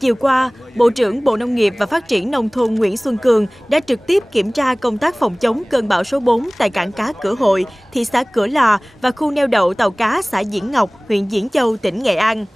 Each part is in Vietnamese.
Chiều qua, Bộ trưởng Bộ Nông nghiệp và Phát triển Nông thôn Nguyễn Xuân Cường đã trực tiếp kiểm tra công tác phòng chống cơn bão số 4 tại cảng cá Cửa Hội, thị xã Cửa Lò và khu neo đậu tàu cá xã Diễn Ngọc, huyện Diễn Châu, tỉnh Nghệ An.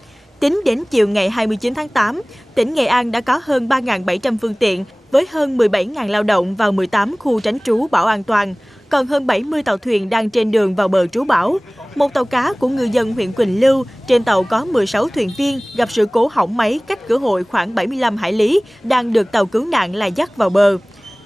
Tính đến chiều ngày 29 tháng 8, tỉnh Nghệ An đã có hơn 3.700 phương tiện với hơn 17.000 lao động vào 18 khu tránh trú bão an toàn, còn hơn 70 tàu thuyền đang trên đường vào bờ trú bão. Một tàu cá của ngư dân huyện Quỳnh Lưu, trên tàu có 16 thuyền viên gặp sự cố hỏng máy cách cửa hội khoảng 75 hải lý, đang được tàu cứu nạn lai dắt vào bờ.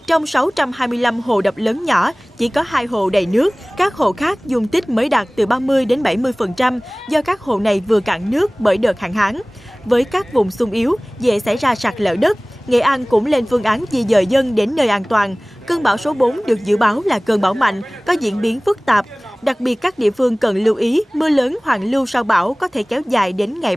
Trong 625 hồ đập lớn nhỏ, chỉ có hai hồ đầy nước, các hồ khác dung tích mới đạt từ 30 đến 70% do các hồ này vừa cạn nước bởi đợt hạn hán. Với các vùng sung yếu, dễ xảy ra sạt lở đất, Nghệ An cũng lên phương án di dời dân đến nơi an toàn. Cơn bão số 4 được dự báo là cơn bão mạnh, có diễn biến phức tạp. Đặc biệt các địa phương cần lưu ý mưa lớn hoàn lưu sau bão có thể kéo dài đến ngày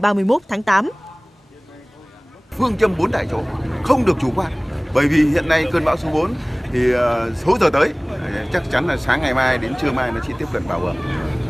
31 tháng 8. Phương châm 4 tại chỗ, không được chủ quan. Bởi vì hiện nay cơn bão số 4 thì ờ, số giờ tới ờ, chắc chắn là sáng ngày mai đến trưa mai nó sẽ tiếp cận vào vừa.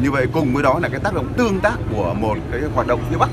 Như vậy cùng với đó là cái tác động tương tác của một cái hoạt động phía Bắc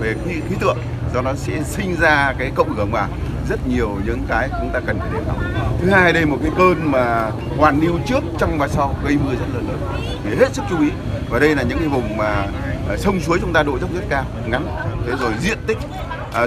về khí, khí tượng do nó sẽ sinh ra cái cộng hưởng vào rất nhiều những cái chúng ta cần phải đề phòng. Thứ hai đây một cái cơn mà hoàn lưu trước, trong và sau gây mưa rất lớn lớn. để hết sức chú ý. Và đây là những cái vùng mà ờ, sông suối chúng ta độ dốc rất cao, ngắn. Thế rồi diện tích,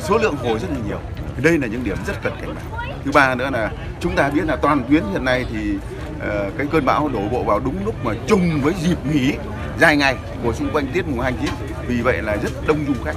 số lượng hồ rất là nhiều. Thì đây là những điểm rất cần cảnh báo. Thứ ba nữa là chúng ta biết là toàn tuyến hiện nay thì uh, cái cơn bão đổ bộ vào đúng lúc mà trùng với dịp nghỉ dài ngày của xung quanh tiết mùng 29 vì vậy là rất đông du khách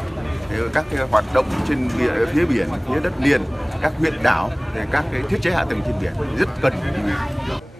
các cái hoạt động trên phía biển phía đất liền các huyện đảo các cái thiết chế hạ tầng trên biển rất cần lưu ý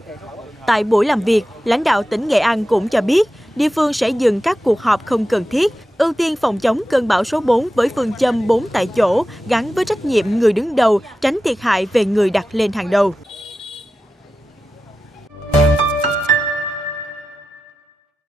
Tại buổi làm việc, lãnh đạo tỉnh Nghệ An cũng cho biết, địa phương sẽ dừng các cuộc họp không cần thiết, ưu tiên phòng chống cơn bão số 4 với phương châm 4 tại chỗ, gắn với trách nhiệm người đứng đầu, tránh thiệt hại về người đặt lên hàng đầu.